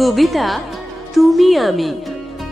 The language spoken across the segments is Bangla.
কবিতা, তুমি আমি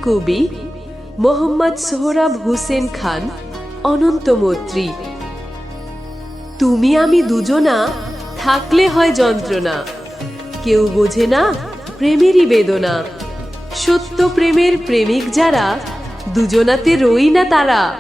কবি মোহাম্মদ সোহরাব হোসেন খান, অনন্ত মৈত্রী। তুমি আমি দুজনা, থাকলে হয় যন্ত্রণা। কেউ বোঝে না, প্রেমেরই বেদনা। সত্য প্রেমের প্রেমিক যারা, দুজনাতে রই না তারা।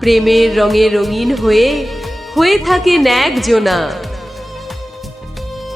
প্রেমের রঙে রঙিন হয়ে হয়ে থাকে ন্যাক জোনা।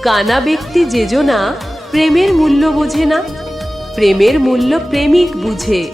কানা ব্যক্তি যেজনা প্রেমের মূল্য বোঝে না। প্রেমের মূল্য প্রেমিক বুঝে।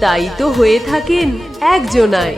তাই তো হয়ে থাকেন একজনায়।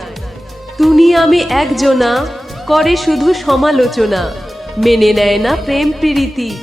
তুমি আমি একজনা, করে শুধু সমালোচনা। মেনে নেয় না প্রেম প্রীতি।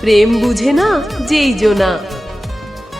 প্রেম বুঝে না যেই জনা।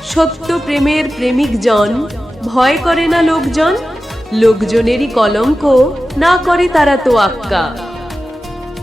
সত্য প্রেমের প্রেমিক জন ভয় করে না লোকজন। লোকজনেরই কলঙ্ক, না করে তারা তো আক্কা।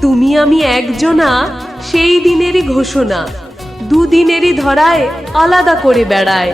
তুমি আমি একজনা, সেই দিনেরই ঘোষণা। দুদিনেরই ধরায় আলাদা করে বেড়ায়।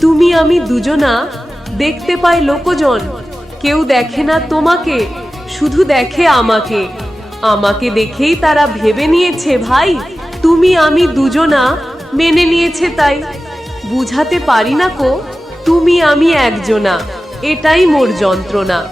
তুমি আমি দুজনা দেখতে পাই লোকজন, কেউ দেখে না তোমাকে, শুধু দেখে আমাকে। আমাকে দেখেই তারা ভেবে নিয়েছে, ভাই, তুমি আমি দুজনা মেনে নিয়েছে তাই। বুঝাতে পারি না কো, তুমি আমি একজনা, এটাই মোর যন্ত্রণা।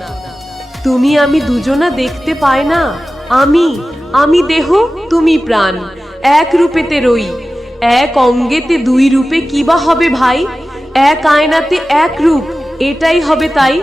তুমি আমি দুজনা দেখতে পায় না, আমি আমি দেহ, তুমি প্রাণ। এক রূপেতে রই, এক অঙ্গেতে দুই রূপে কিবা হবে ভাই? এক আয়নাতে এক রূপ, এটাই হবে তাই।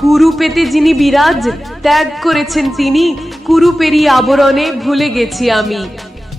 কুরুপেতে যিনি বিরাজ, ত্যাগ করেছেন তিনি, কুরুপেরই আবরণে ভুলে গেছি আমি।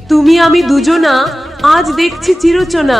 তুমি আমি দুজনা, আজ দেখছি চিরচনা,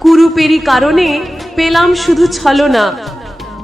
কুরুপেরই কারণে পেলাম শুধু ছলনা।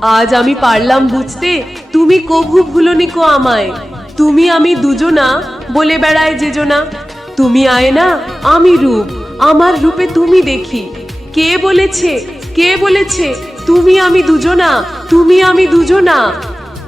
আজ আমি পারলাম বুঝতে, তুমি কভু ভুলনি কো আমায়। তুমি আমি দুজনা বলে বেড়ায় যেজনা। তুমি আয়না, আমি রূপ। আমার রূপে তুমি দেখি। কে বলেছে কে বলেছে, তুমি আমি দুজনা, তুমি আমি দুজনা?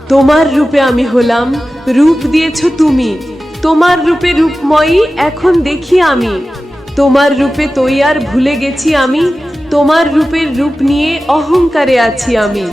তোমার রূপে আমি হলাম, রূপ দিয়েছ তুমি। তোমার রূপে রূপময়ী, এখন দেখি আমি। তোমার রূপে তৈয়ার, ভুলে গেছি আমি। তোমার রূপের রূপ নিয়ে অহংকারে আছি আমি।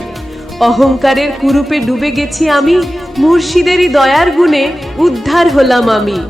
অহংকারের কুরূপে ডুবে গেছি আমি। মুর্শিদেরই দয়ার গুণে উদ্ধার হলাম আমি।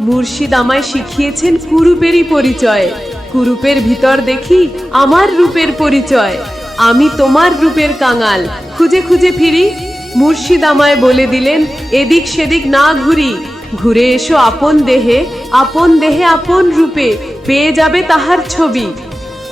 মুর্শিদ আমায় শিখিয়েছেন কুরূপেরই পরিচয়। কুরূপের ভিতর দেখি আমার রূপের পরিচয়। আমি তোমার রূপের কাঙাল। খুঁজে খুঁজে ফিরি। মুর্শিদ আমায় বলে দিলেন, এদিক সেদিক না ঘুরি। ঘুরে এসো আপন দেহে। আপন দেহে আপন রূপে পেয়ে যাবে তাহার ছবি।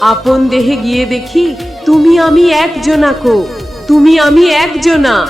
আপন দেহে গিয়ে দেখি তুমি আমি একজনা কো। তুমি আমি একজনা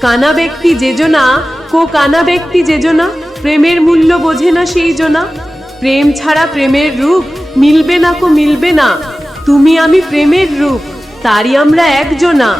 কানা ব্যক্তি যেজনা কো কানা ব্যক্তি যেজনা প্রেমের মূল্য বোঝে না সেই জনা। প্রেম ছাড়া প্রেমের রূপ মিলবে না কো মিলবে না। তুমি আমি প্রেমের রূপ, তারই আমরা একজনা।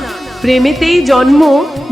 প্রেমেতেই জন্ম,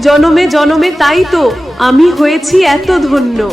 জনমে জনমে তাই তো, আমি হয়েছি এত ধন্য।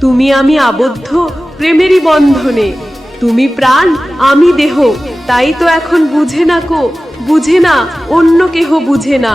তুমি আমি আবদ্ধ, প্রেমেরই বন্ধনে। তুমি প্রাণ, আমি দেহ, তাই তো এখন বুঝে না কো, বুঝে না, অন্য কেহ বুঝে না।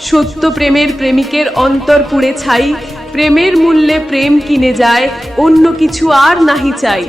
সত্য প্রেমের প্রেমিকের অন্তর পুড়ে ছাই প্রেমের মূল্যে প্রেম কিনে যায়, অন্য কিছু আর নাহি চাই।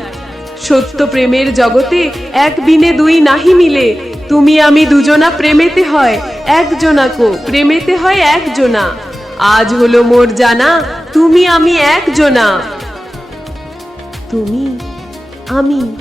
সত্য প্রেমের জগতে এক বিনে দুই নাহি মিলে। তুমি আমি দুজনা প্রেমেতে হয় একজনা কো, প্রেমেতে হয় একজনা। আজ হলো মোর জানা, তুমি আমি একজনা। তুমি, আমি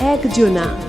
একজনা।